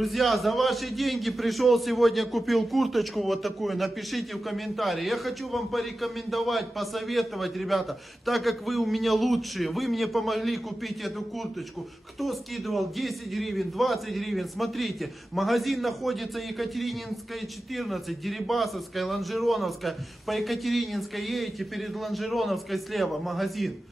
Друзья, за ваши деньги пришел сегодня, купил курточку вот такую, напишите в комментарии. Я хочу вам порекомендовать, посоветовать, ребята, так как вы у меня лучшие, вы мне помогли купить эту курточку. Кто скидывал 10 гривен, 20 гривен, смотрите, магазин находится Екатерининская 14, Дерибасовская, Ланжероновская, по Екатерининской едете, перед Ланжероновской слева магазин.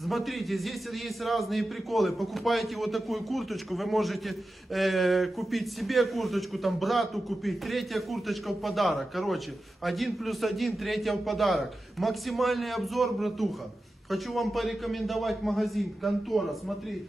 Смотрите, здесь есть разные приколы. Покупаете вот такую курточку, вы можете э, купить себе курточку, там брату купить, третья курточка в подарок. Короче, один плюс один, третья в подарок. Максимальный обзор, братуха. Хочу вам порекомендовать магазин, контора, смотрите.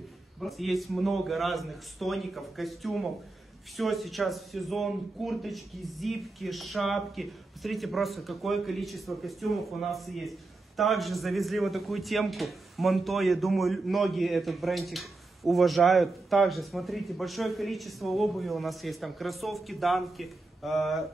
Есть много разных стоников, костюмов. Все сейчас в сезон. Курточки, зипки, шапки. Посмотрите просто, какое количество костюмов у нас есть. Также завезли вот такую темку. Монто, я думаю, многие этот брендик уважают. Также, смотрите, большое количество обуви у нас есть. Там кроссовки, данки. Э,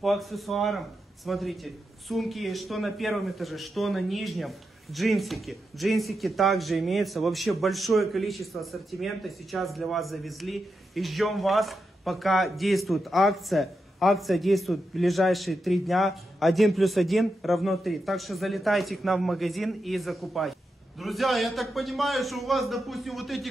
по аксессуарам, смотрите, сумки есть что на первом этаже, что на нижнем. Джинсики. Джинсики также имеются. Вообще большое количество ассортимента сейчас для вас завезли. И ждем вас, пока действует акция. Акция действует в ближайшие три дня. 1 плюс 1 равно 3. Так что залетайте к нам в магазин и закупайте. Друзья, я так понимаю, что у вас, допустим, вот эти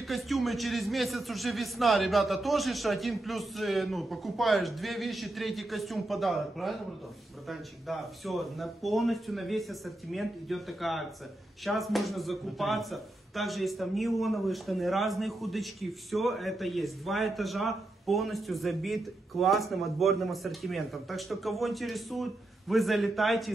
костюмы через месяц уже весна, ребята, тоже ж один плюс, э, ну, покупаешь две вещи, третий костюм подарок, правильно, братан? Братанчик, да, все, на, полностью на весь ассортимент идет такая акция. Сейчас можно закупаться. Также есть там неоновые штаны, разные худочки, все это есть. Два этажа полностью забит классным отборным ассортиментом. Так что кого интересует, вы залетайте и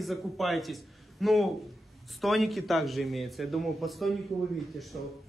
закупайтесь. Ну, стоники также имеются. Я думаю, по стонику вы видите, что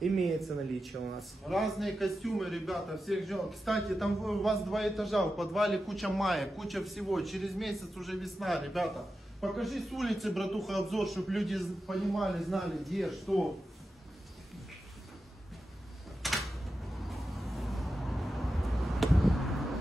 имеется наличие у нас. Разные костюмы, ребята, всех ждем. Кстати, там у вас два этажа, в подвале куча маек, куча всего. Через месяц уже весна, ребята. Покажи с улицы, братуха, обзор, чтобы люди понимали, знали, где, что.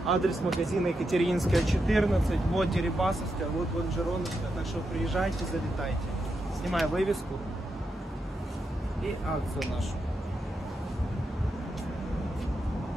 Адрес магазина Екатерининская, 14. Вот Дерибасовская, вот Лонжероновская. Так что приезжайте, залетайте. Снимаю вывеску и акцию нашу.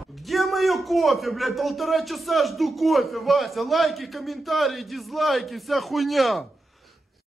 Где мое кофе, блядь? Полтора часа жду кофе, Вася. Лайки, комментарии, дизлайки, вся хуйня.